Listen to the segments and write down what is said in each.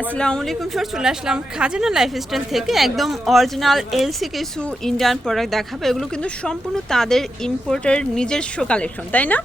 আসসালামু আলাইকুম স্যার চলে আসলাম খাজানা লাইফস্টাইল থেকে। একদম অরিজিনাল এলসি কিছু ইন্ডিয়ান প্রোডাক্ট দেখাবো। এগুলো কিন্তু সম্পূর্ণ তাদের ইম্পোর্টের নিজস্ব কালেকশন তাই না?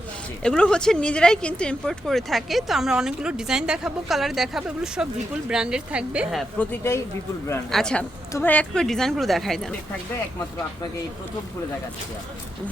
এগুলো হচ্ছে নিজেরাই কিন্তু ইম্পোর্ট করে থাকে। তো আমরা অনেকগুলো ডিজাইন দেখাবো কালার দেখাবো এগুলো সব বিপুল ব্র্যান্ডের থাকবে। হ্যাঁ প্রতিটাই বিপুল ব্র্যান্ড আচ্ছা তো ভাই এক করে ডিজাইনগুলো দেখাই দেন। থাকবে একমাত্র আপনাকে এই প্রথম খুলে দেখাচ্ছি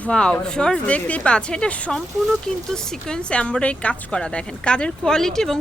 ওয়াও wholesale দেখতেই পাচ্ছেন এটা সম্পূর্ণ কিন্তু সিকোয়েন্স এমব্রয়ডারি কাজ করা দেখেন। কাজের কোয়ালিটি এবং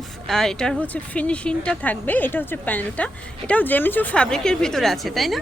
এটার হচ্ছে ফিনিশিংটা থাকবে। এটা হচ্ছে প্যানেলটা এটাও জেমিচু ফ্যাব্রিকের ভিতরে আছে তাই না?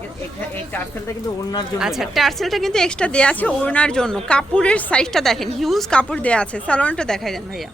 আচ্ছা টার্সেলটা কিন্তু এক্সট্রা দেওয়া আছে ওড়নার জন্য। কাপড়ের সাইজটা দেখেন হিউজ কাপড় দেওয়া আছে সালোয়ারটা দেখাই দেন ভাইয়া।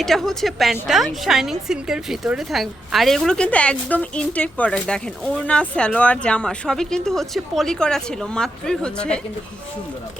এটা হচ্ছে প্যান্টটা শাইনিং সিল্কের ভিতরে থাকবে আর এগুলো কিন্তু একদম ইনটেক প্রোডাক্ট দেখেন ওড়না সালোয়ার জামা সবই কিন্তু হচ্ছে পলি করা ছিল মাত্রই হচ্ছে।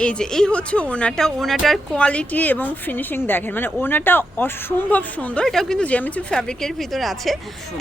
এই যে এই হচ্ছে ওনাটা ওনাটার কোয়ালিটি এবং ফিনিশিং দেখেন মানে ওনাটা অসম্ভব সুন্দর এটাও কিন্তু জেমিচু ফ্যাব্রিকের ভিতরে আছে।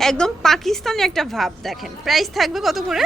একদম পাকিস্তানি একটা ভাব দেখেন প্রাইস থাকবে কত করে?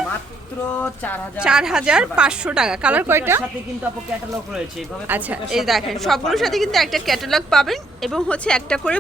মাত্র 4000 চার হাজার পাঁচশো টাকা। কালার কয়টা? সাথে কিন্তু আপু ক্যাটালগ রয়েছে। এইভাবে আচ্ছা এই দেখেন সবগুলোর সাথে কিন্তু একটা ক্যাটালগ পাবেন এবং হচ্ছে একটা করে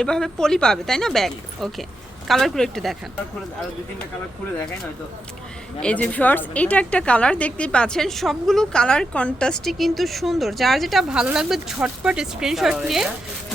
এভাবে পলি পাবে তাই না? ব্যাগ ওকে কালারগুলো একটু দেখান। এই যে শর্টস এটা একটা কালার দেখতেই পাচ্ছেন। সবগুলো কালার কন্ট্রাস্টই কিন্তু সুন্দর। যার যেটা ভালো লাগবে ঝটপট স্ক্রিনশট নিয়ে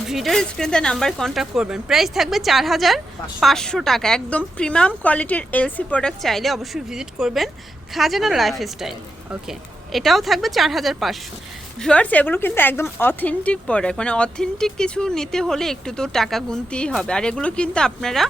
ভিডিওর স্ক্রিনতে নাম্বার কন্ট্যাক্ট করবেন। প্রাইস থাকবে চার হাজার পাঁচশো টাকা। একদম প্রিমিয়াম কোয়ালিটির এলসি প্রোডাক্ট চাইলে অবশ্যই ভিজিট করবেন খাজানা লাইফস্টাইল ওকে এটাও থাকবে চার হাজার পাঁচশো। ভিউয়ার্স এগুলো কিন্তু একদম অথেন্টিক প্রোডাক্ট মানে অথেন্টিক কিছু নিতে হলে একটু তো টাকা গুনতেই হবে। আর এগুলো কিন্তু আপনারা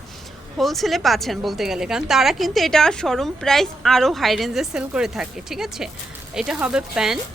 হোলসেলে পাচ্ছেন বলতে গেলে। কারণ তারা কিন্তু এটা শোরুম প্রাইস আরও হাই রেঞ্জে সেল করে থাকে ঠিক আছে? এটা হবে প্যান্ট।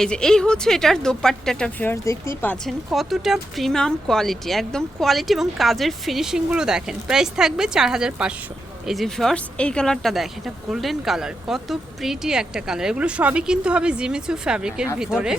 এই যে এই হচ্ছে এটার দোপাট্টাটা ভিউয়ার্স দেখতেই পাচ্ছেন কতটা প্রিমিয়াম কোয়ালিটি একদম কোয়ালিটি এবং কাজের ফিনিশিংগুলো দেখেন। প্রাইস থাকবে চার হাজার পাঁচশো। এই যে ভিউয়ার্স এই কালারটা দেখেন এটা গোল্ডেন কালার কত প্রিটি একটা কালার এগুলো সবই কিন্তু হবে জিমিচু ফ্যাব্রিকের ভিতরে।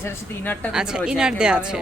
আচ্ছা, inner দেয়া আছে।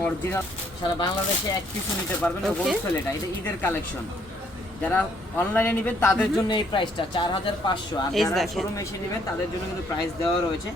সারা বাংলাদেশে এক নিতে পারবেন হোলসেল এটা এটা ঈদের কালেকশন যারা অনলাইনে নেবেন তাদের জন্য এই প্রাইসটা চার হাজার পাঁচশো। আর যারা। শোরুমে এসে নেবেন তাদের জন্য কিন্তু প্রাইস দেওয়া রয়েছে।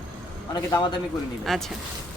অনেকে দামাদামি করে নেবেন। আচ্ছা।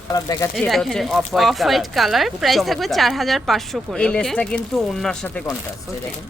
কালার দেখাচ্ছি এই এটা দেখেন হচ্ছে off off white white colour খুব প্রাইস থাকবে চার হাজার পাঁচশো করে এই লেসটা কিন্তু ওন্নার সাথে কন্ট্রাস্ট দেখেন।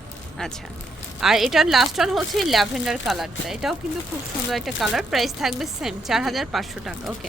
আচ্ছা। আর এটার লাস্ট ওয়ান হচ্ছে ল্যাভেন্ডার কালারটা। এটাও কিন্তু খুব সুন্দর একটা কালার প্রাইস থাকবে সেম চার হাজার পাঁচশো টাকা ওকে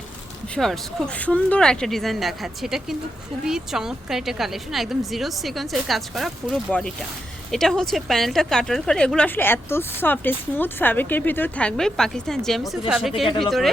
শর্টস খুব সুন্দর একটা ডিজাইন দেখাচ্ছে। এটা কিন্তু খুবই চমৎকার একটা কালেকশন একদম জিরো সিকোয়েন্সের কাজ করা পুরো বডিটা এটা হচ্ছে প্যানেলটা কাটার করে এগুলো আসলে এত সফট স্মুথ ফ্যাব্রিকের ভিতরে থাকবে। পাকিস্তান জেমস ফ্যাব্রিকের ভিতরে।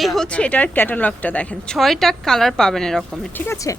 এই হচ্ছে এটার ক্যাটালগটা দেখেন। ছয়টা কালার পাবেন এরকমের ঠিক আছে?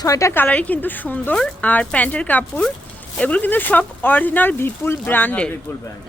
ছয়টা কালারই কিন্তু সুন্দর। আর প্যান্টের কাপড় এগুলো কিন্তু সব অরিজিনাল ভিপুল ব্র্যান্ডের।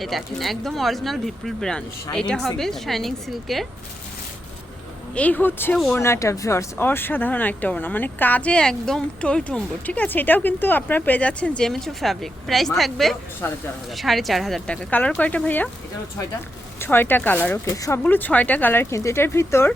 এই দেখেন একদম অরিজিনাল ভিপুল ব্র্যান্ড এটা হবে শাইনিং সিল্কের এই হচ্ছে ওড়নাটা ভিউয়ার্স অসাধারণ একটা ওড়না। মানে কাজে একদম টই টুম্বর ঠিক আছে? এটাও কিন্তু আপনারা পেয়ে যাচ্ছেন জেমিচু ফ্যাব্রিক প্রাইস থাকবে সাড়ে চার হাজার। সাড়ে চার হাজার টাকা। কালার কয়টা ভাইয়া? ছয়টা। ছয়টা কালার ওকে সবগুলো ছয়টা কালার কিন্তু এটার ভিতর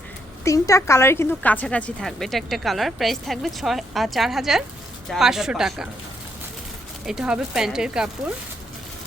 তিনটা কালার কিন্তু কাছাকাছি থাকবে। এটা একটা কালার প্রাইস থাকবে ছয় চার হাজার পাঁচশো টাকা। এটা হবে প্যান্টের কাপড়।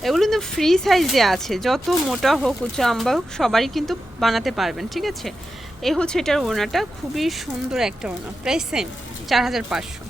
এগুলো কিন্তু ফ্রি সাইজে আছে। যত মোটা হোক উঁচু আম্বা হোক সবারই কিন্তু বানাতে পারবেন ঠিক আছে? এই হচ্ছে এটার ওনাটা খুবই সুন্দর একটা ওনা প্রাইস সেম চার হাজার পাঁচশো।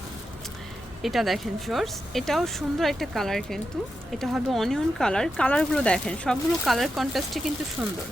এটা দেখেন শর্টস এটাও সুন্দর একটা কালার কিন্তু এটা হবে অনিয়ন কালার কালারগুলো দেখেন সবগুলো কালার কন্ট্রাস্টে কিন্তু সুন্দর।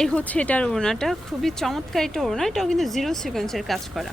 এই হচ্ছে এটার ওড়নাটা খুবই চমৎকার একটা ওড়না এটাও কিন্তু জিরো সিকোয়েন্সের কাজ করা।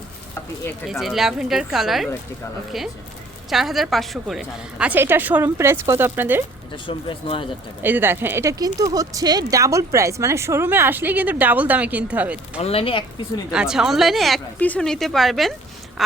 এই যে ল্যাভেন্ডার কালার ওকে চার হাজার পাঁচশো করে। আচ্ছা এটা শোরুম প্রাইস কত আপনাদের? এটা শোরুম প্রাইস নয় হাজার টাকা। এই যে দেখেন এটা কিন্তু হচ্ছে ডাবল প্রাইস মানে শোরুমে আসলেই কিন্তু ডাবল দামে কিনতে হবে। অনলাইনে এক পিসও নিতে আচ্ছা অনলাইনে এক। পিসও নিতে পারবেন।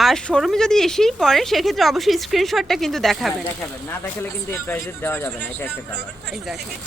আর শোরুমে যদি এসেই পড়েন সেক্ষেত্রে অবশ্যই স্ক্রিনশটটা কিন্তু হ্যাঁ, দেখাবেন। দেখাবেন। না দেখালে কিন্তু এই প্রাইসে দেওয়া যাবে না এটা একটা কালার এই দেখেন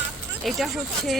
এটা হচ্ছে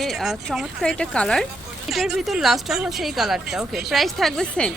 চমৎকার একটা কালার এটার ভিতর লাস্ট ওয়ান হচ্ছে এই কালারটা ওকে প্রাইস থাকবে সেম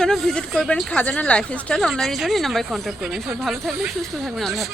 জন্য ভিজিট করবেন খাজানা লাইফস্টাইল অনলাইনের জন্য এই নাম্বার কন্ট্যাক্ট করবেন। সব ভালো থাকবেন সুস্থ থাকবেন আল্লাহ।